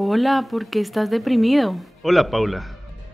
Hola, ¿por qué estás deprimido? Hola Paula,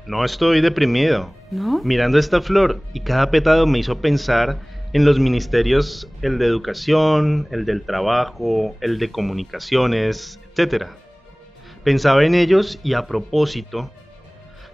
no estoy deprimido. ¿No? Mirando esta flor y cada petado me hizo pensar en los ministerios, el de educación, el del trabajo, el de comunicaciones, etc. Pensaba en ellos y a propósito,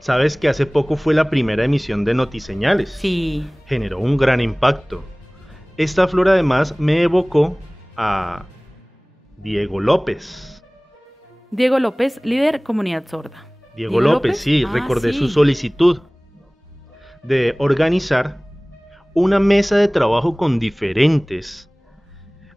sabes que hace poco fue la primera emisión de Notiseñales. Sí. Generó un gran impacto. Esta flor además me evocó a Diego López. Diego López, líder comunidad sorda. Diego, ¿Diego López, López? sí, Ah, recordé sí. su solicitud de organizar una mesa de trabajo con diferentes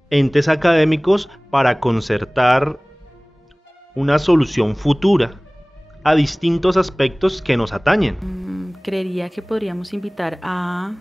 entes académicos para concertar una solución futura a distintos aspectos que nos atañen. Mm, creería que podríamos invitar a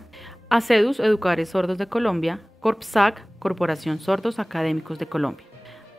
ACEDUS, Educadores Sordos de Colombia, CORPSAC, Corporación Sordos Académicos de Colombia.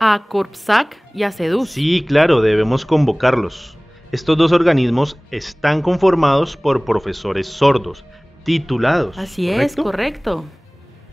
A CORPSAC y ACEDUS. Sí, claro, debemos convocarlos. Estos dos organismos están conformados por profesores sordos, titulados. Así es, correcto.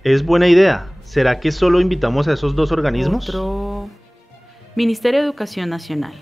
Es buena idea. ¿Será que solo invitamos a esos dos organismos? Otro Ministerio de Educación Nacional.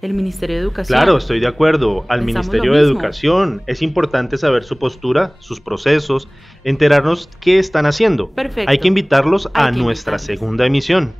El Ministerio de Educación. Claro, estoy de acuerdo. Al Pensamos Ministerio de. Educación es importante saber su postura, sus procesos, enterarnos qué están haciendo. Perfecto. Hay que invitarlos Hay a que nuestra invitarlos. segunda emisión.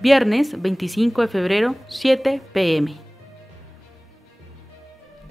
Viernes 25 de febrero, 7 pm.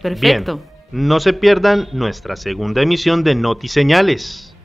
Perfecto. Bien, no se pierdan nuestra segunda emisión de Notiseñales.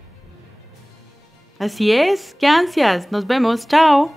Así es. ¡Qué ansias! Nos vemos. Chao.